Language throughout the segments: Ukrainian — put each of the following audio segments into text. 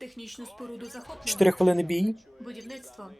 Технічну споруду захоплено. 4 хвилини бій. Будівництво.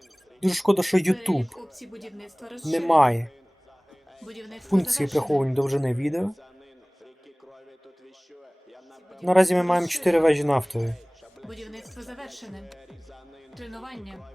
Дуже шкода, що Перелік YouTube опцій будівництва розширено. немає Будівництво функції завершено. приховування довжини відео. Наразі ми маємо 4 вежі нафтової. Будівництво завершене. Тренування.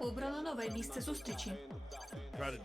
Обрано нове місце зустрічі. Try to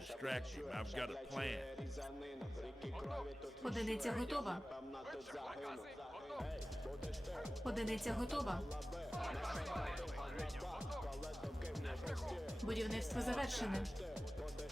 Одиниця готова. Будівництво завершене.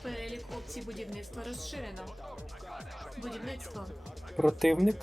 Перелік опцій будівництва розширено. Будівництво. Противник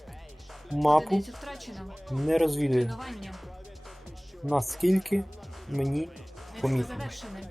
мапу Одиницю втрачено. не розвідує, Тренування. наскільки мені Будівництво помітно. завершене.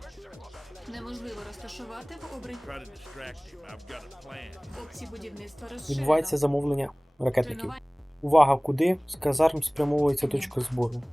Неможливо розташувати в обрані Try to distract him. I've got a plan. опції будівництва розширено. Відбувається замовлення ракетників. Тренування. Увага, куди з казарм спрямовується точка збору.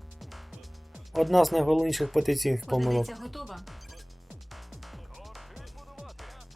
Одна з найголовніших потенційних помилок.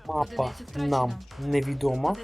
Мапа нам невідома,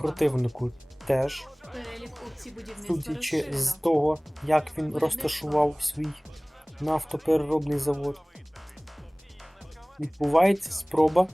противнику теж. Судячи з того, як він розташував свій нафтопереробний завод, відбувається спроба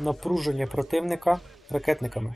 напруження противника ракетниками.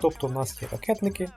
Тобто в нас є ракетники,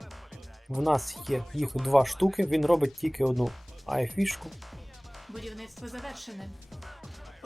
в нас є їх два штуки, він робить тільки одну АФішку, Будівництво завершене.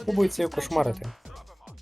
пробується його кошмарити.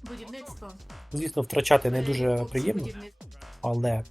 Будівництво. Звісно, втрачати не дуже приємно, але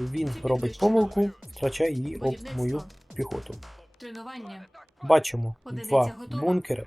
він робить помилку, втрачає її об мою піхоту. Тренування. Бачимо два готова. бункери,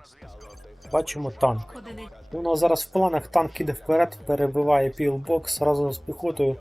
бачимо танк. У нас зараз в планах танк іде вперед, перебиває пілбокс разом з піхотою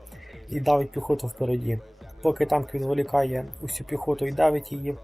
і давить піхоту впереді. Поки танк відволікає усю піхоту і давить її,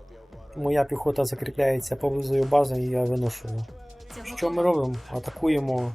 моя піхота закріпляється поблизу бази і я виношу. Що ми робимо? Атакуємо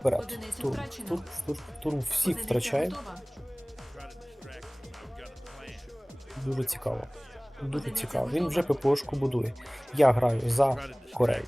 вперед. Втрачено. штурм, штурм, штурм всіх втрачає. Дуже цікаво. Дуже цікаво. Він вже ППОшку будує. Я граю за Корею.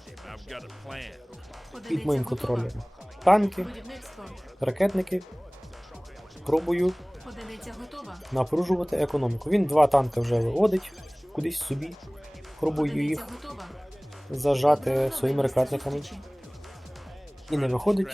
Під моїм контролем. Танки, ракетники. Пробую напружувати економіку. Він два танки вже виводить кудись собі. Пробую їх зажати своїми ракетниками. І не виходить.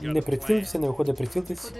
Не прицілився, не виходить прицілитись.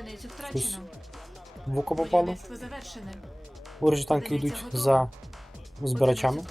В око попало. Ворожі танки йдуть за збирачами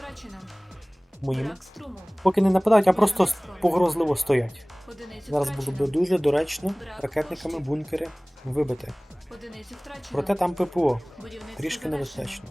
Струму. Поки не нападають, а просто погрозливо стоять. Зараз було б дуже доречно ракетниками бункери вибити. Проте там ППО трішки збирач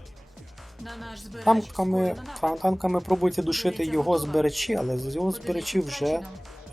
Танками, танками пробується душити його збирачі, але з його збирачі вже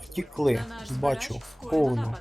втікли. Бачу повно.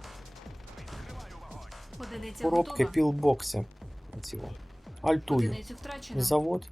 Коробки, пілбокси. Альтую. Завод.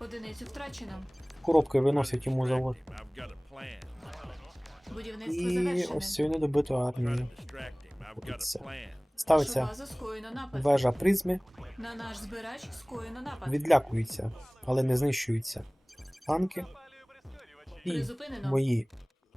Одиницю втрачено. Коробки виносять йому завод. Будівництво І завершене. ось цю недобиту армію. Це. Ставиться Базу скоєно напад. вежа призми, На наш збирач скоєно напад. відлякуються, але не знищуються. Танки і Призупинено. мої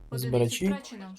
Одиницю збирачі втрачено.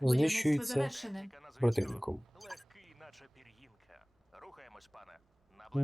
Будівництво знищуються завершене. противником. Легкий, наче пір'їнка. Рухаємось, пане.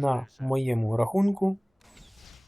На моєму рахунку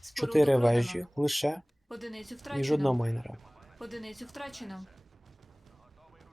Споруду 4 продано. вежі лише Одиницю і жодного майнера. Одиницю втрачено.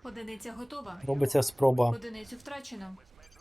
Одиниця готова. Робиться спроба Одиницю втрачено.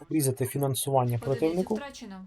різати фінансування Одиницю противнику. втрачено.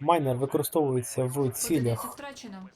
Майнер використовується в цілях, втрачено.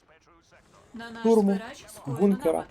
Штурму, бункера.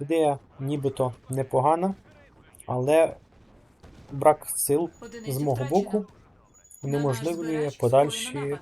де нібито непогано, але брак сил з мого втрачено. боку унеможливлює подальші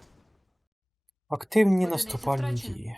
активні наступальні дії.